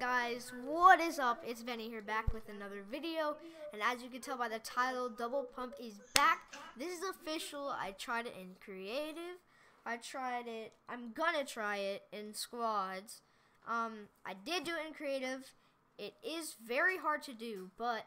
Guys, what is up? It's Beni here back with another video. And as you can tell by the title, Double Pump is back. This is official. I tried it in creative. I tried it, I'm gonna try it in squads. Um, I did do it in creative. It is very hard to do, but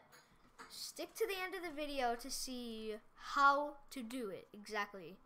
stick to the end of the video to see how to do it exactly.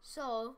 So,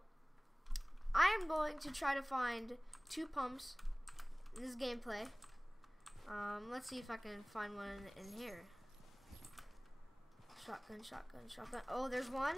I am going to try to find two pumps in this gameplay. Um, let's see if I can find one in here. Shotgun, shotgun, shotgun. Oh, there's one.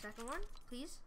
Second one, please.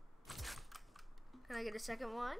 Can I get a second one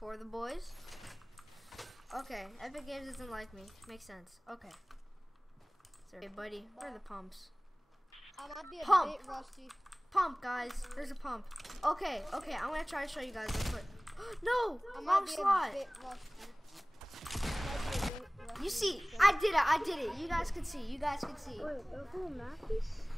for the boys? Okay, Epic Games doesn't like me. Makes sense. Okay. Sorry, buddy. Where are the pumps? I might be a Pump. bit rusty. Pump, guys. There's a pump. Okay, okay. I'm gonna try to show you guys real quick. no, I wrong slot. You see, I did it. I did it. You guys can see. You guys can see. Wait, the whole?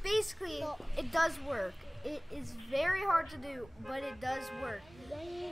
Basically, it does work. It is very hard to do, but it does work.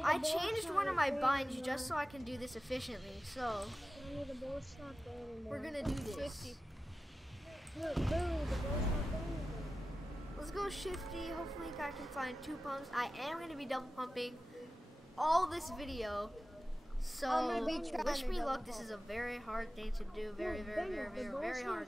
I changed one of my binds just so I can do this efficiently. So, Dang, the ball's not there anymore. we're gonna do this. Shifty. Look, literally, the ball's not there anymore. Let's go shifty. Hopefully, I can find two pumps. I am gonna be double pumping all this video. So, I'm gonna be wish me double luck. This is a very hard thing to do. Very, very, very, very, very hard.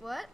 What?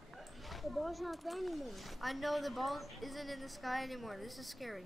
The ball's not there anymore. I know the ball isn't in the sky anymore. This is scary.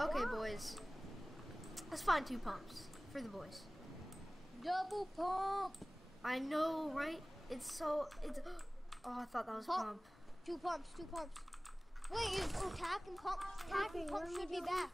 Okay, boys. Let's find two pumps for the boys. Double pump. I know, right? It's so. It's. Oh, I thought that was Pump. pump. Two pumps. Two pumps. Wait, is oh, tack and pump? Tack Okay, and pump should be going? back.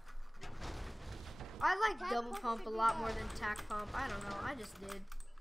I like Tack double pump a lot more than tack pump. I don't know. I just did.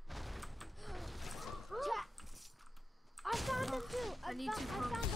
I found them too. I, I need found, two pumps.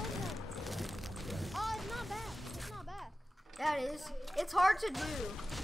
Oh, it's not bad. It's not bad. That is. It's hard to do.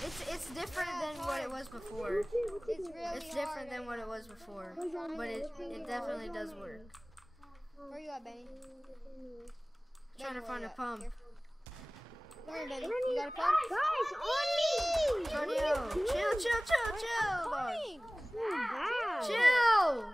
It's it's different Yeah, than what it was before. It's really It's different than what it was before. But it it definitely does work. Where you at, Beni? Trying to find a pump. Here. Come here, Beni. Beni, You got a pump? Guys, on me! Antonio, chill, chill, chill, chill. Bad. Chill. Chill.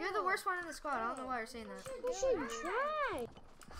You're the worst one in the squad. I don't know why you're saying that. We should try.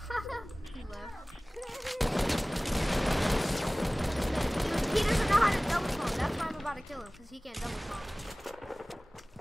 he left. He doesn't know how to double pump. That's why I'm about to kill him, because he can't double pump.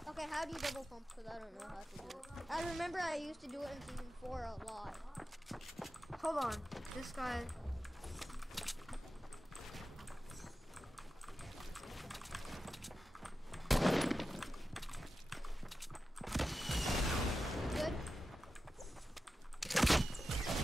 Okay, how do you double pump? Because I don't know how to do it. I remember I used to do it in season four a lot. Hold on. This guy. Good.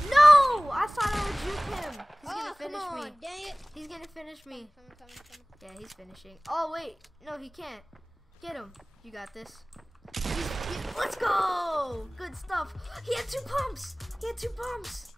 No! I thought I would juke him. He's oh, gonna come finish on. me. Dang it. He's gonna finish me. Yeah, he's finishing. Oh, wait. No, he can't. Get him. You got this. He- let's go! Good stuff. He had two pumps. He had two pumps.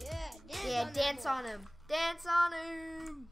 Yeah, dance Yeah, on dance boy. on him. Dance on him.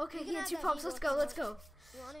Okay, he had two pumps. Let's go. Let's go.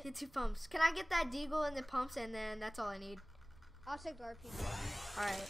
He had two pumps. Can I get that deagle and the pumps, and then that's all I need. I'll take the RPG. All right.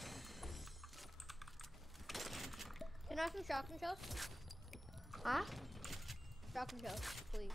Can I have some shotgun shells? Huh? Shotgun please.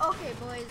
Okay, boys.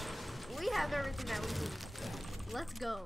We have everything that we need. Let's go.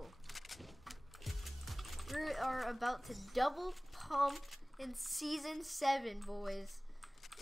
We are about to double pump in season seven, boys.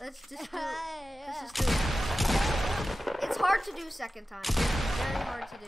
Let's just do it. Let's just do it. It's hard to do second time. It's very hard to do.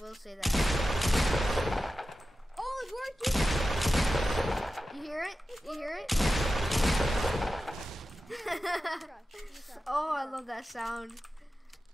We'll say that. Oh, it's working. You hear it? You hear it? Try. Let me try. oh, I love that sound.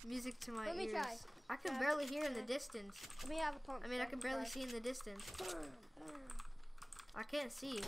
Music to my Let me ears. try. I can Yeah. barely hear in the distance. Let me have a pump. I mean, I can barely see in the distance. I can't see.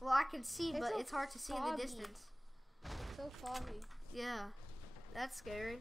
Well, I can see, It's but so it's hard to see in the distance. It's so foggy. Yeah, that's scary.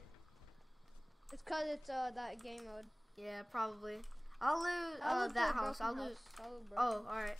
It's cause it's uh that game mode. Yeah, probably. I'll lose uh, that house. I'll. I'll. Oh, all right.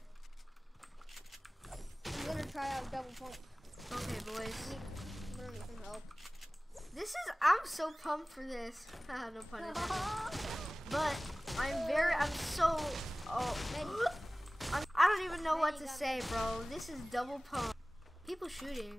I'm gonna try out double pump. Okay, boys. Gonna need some help. This is. I'm so pumped for this. no pun intended. But I'm very. I'm so. Oh. I'm, I don't even know what to say, bro. This is double pump. People shooting.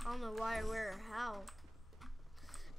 I don't know why or where or how.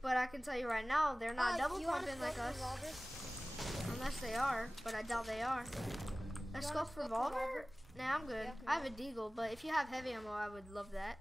But I can tell you right now, they're not Uh, double pumping like us. revolver? Unless they are, but I doubt they are. A You want scope a scope revolver? revolver? Nah, I'm good. Yeah, I have a deagle, but if you have heavy ammo, I would love that.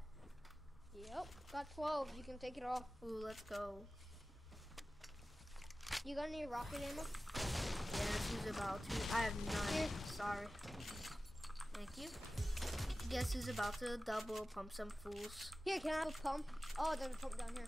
Yep. Got 12. You can take it all. Ooh, let's go. You got any rocket ammo? Yeah, let's about to. I have none. Here. Sorry. Thank you. Guess who's about to double pump some fools? Here, can I have a pump? Oh, there's a pump down here.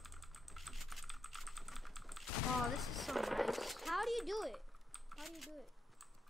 Oh, this is so nice. How do you do it? How do you do it?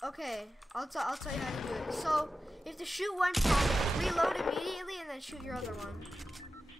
Okay, I'll, t- I'll tell you how to do it. So, you have to shoot one pump, reload immediately, and then shoot your other one.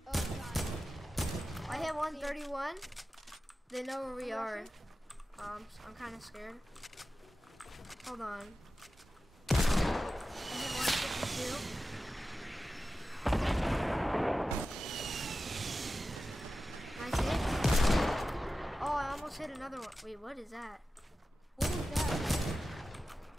Oh, God. I hit 131. They know where we are. Um, so I'm kind of scared. Hold on. I hit 152. Nice hit. Oh, I almost hit another one. Wait, what is that?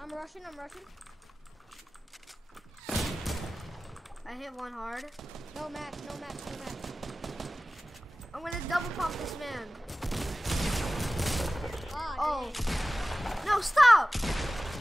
What is that? I'm rushing, I'm rushing. I hit one hard. No match, no match, no match. I'm gonna double pump this man. Ah, Oh. dang. No, stop!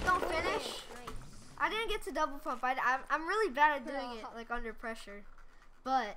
Don't finish. Nice. I didn't get to double pump. I, I'm, I'm really bad at doing it like under pressure, but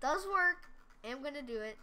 does work. I'm gonna do it.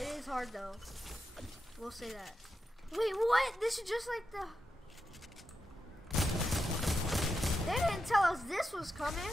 It is hard though. We'll say that. Wait, what? This is just like the. They didn't tell us this was coming.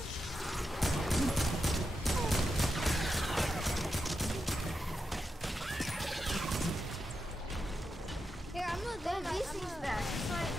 Here, I'm gonna They do have that. these I'm things gonna- back. It's like,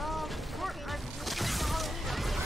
um, Fort, uh, just like the Halloween update.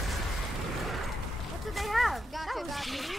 What did they have? Gotcha, that was gotcha. easy.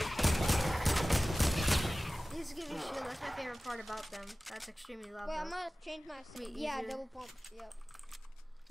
These give you shield. That's my favorite part about them. That's extremely loud. Wait, though. I'm gonna change my. Wait, yeah, easier. double pump. Yep.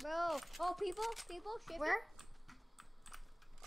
Bro. Oh, people, people, shift. Where?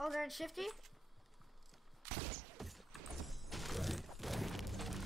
Oh, they're in Shifty?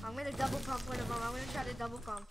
I'm gonna double pump one of them. I'm gonna try to double pump.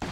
I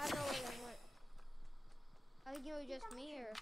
don't know where they went. I think it was just me or.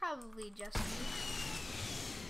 Probably just me.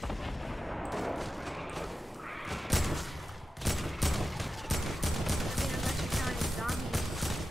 I mean, unless you're counting zombies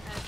as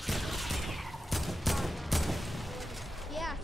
Yeah, so. I think- and Shifty, guys. Ah, take that. Ah! There's a heavy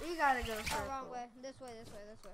we gotta go Oh, wrong way. This way, this way, this way.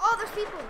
Oh, there's people.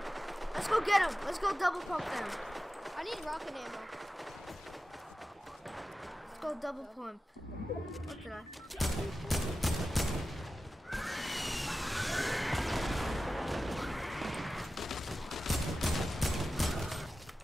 Let's go get them. Let's go double pump them. I need rocket ammo. Let's go double pump. What did I?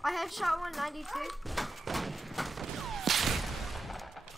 I have shot 192.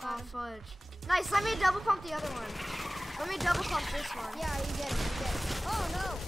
Oh, fudge. Nice, let me double pump the other one. Let me double pump this one. Yeah, you get it, you get it. Oh, no.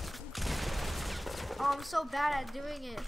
Oh, I'm so bad at doing it.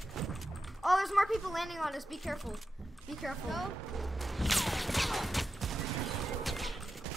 Oh, there's more people landing on us. Be careful. Be careful. No.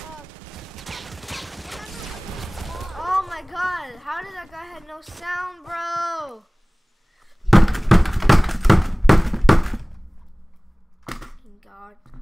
Uh, Oh my god, how did that guy have no sound, bro? God.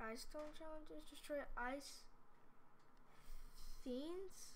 Ice storm challenges, destroy ice fiends.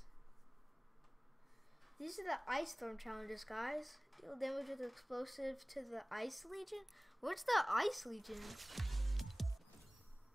These are the ice storm challenges, guys. Deal damage with explosive to the ice legion. What's the ice legion?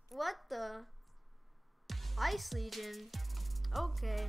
What the? Ice Legion. Okay.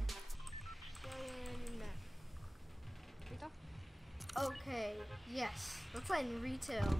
Okay. Yes. Let's play in retail.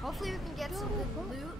Hopefully we can get some good loot.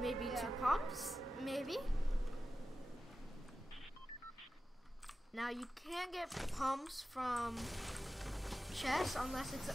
Maybe two pumps. Maybe. Now you can't get pumps from chests unless it's a.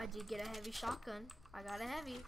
I did get a heavy shotgun. I got a heavy.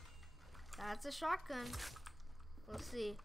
That's a shotgun. We'll see.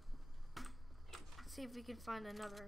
Let's see if we can find another.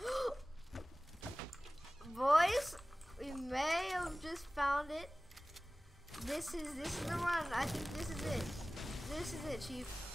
Boys, we may have just found it. This is this is the one. I think this is it. This is it, Chief.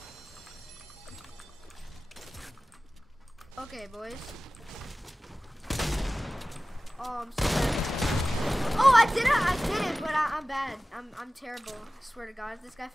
Okay, boys. Oh, I'm so bad. Oh, I did it! I did it, but I, am bad. I'm I'm terrible. I swear to God, if this guy.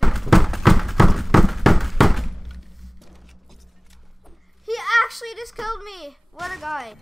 He actually just killed me. What a guy.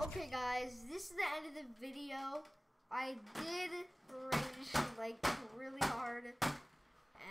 Okay, guys, this is the end of the video. I did rage like really hard,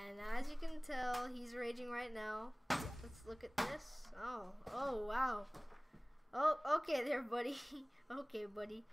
and as you can tell, he's raging right now. Let's look at this. Oh, oh wow. Oh, okay there, buddy. okay, buddy.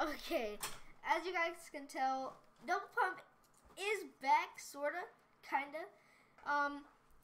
Okay, as you guys can tell, double pump is back, sorta, kinda. Um,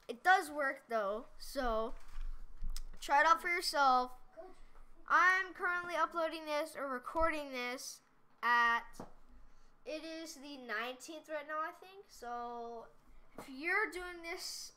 it does work though, so try it out for yourself. I'm currently uploading this or recording this at it is the 19th right now, I think. So if you're doing this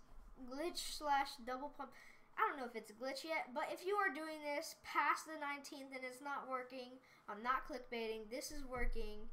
glitch slash double pump, I don't know if it's a glitch yet, but if you are doing this past the 19th and it's not working, I'm not clickbaiting. This is working.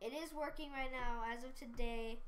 It is working right now as of today.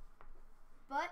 But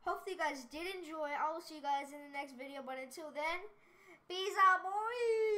hopefully you guys did enjoy. I will see you guys in the next video. But until then, peace out, boys.